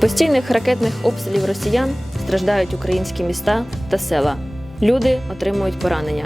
постійних ракетних обстрілів росіян страждають українські міста та села. Люди отримують поранення.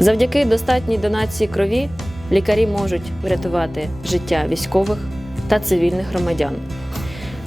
Завдяки достатній донації крові лікарі можуть врятувати життя військових та цивільних громадян.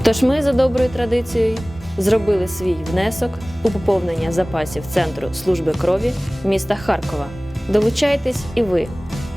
Тож ми за доброю традицією зробили свій внесок у поповнення запасів Центру служби крові міста Харкова. Долучайтесь і ви.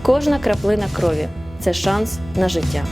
Кожна краплина крові це шанс на життя.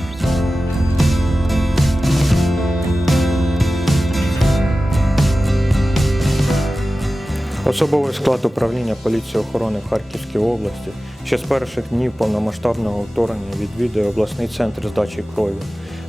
Особовий склад управління поліції охорони в Харківській області ще з перших днів повномасштабного вторгнення відвідує обласний центр здачі крові,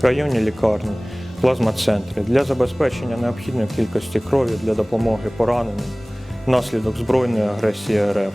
районні лікарні, плазмацентри для забезпечення необхідної кількості крові для допомоги пораненим внаслідок збройної агресії РФ.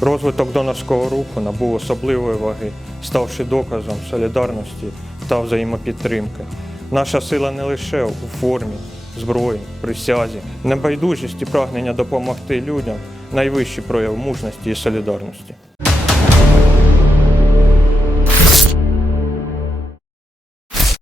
Розвиток донорського руху набув особливої ваги, ставши доказом солідарності та взаємопідтримки. Наша сила не лише у формі, зброї, присязі, небайдужість і прагнення допомогти людям найвищий прояв мужності і солідарності.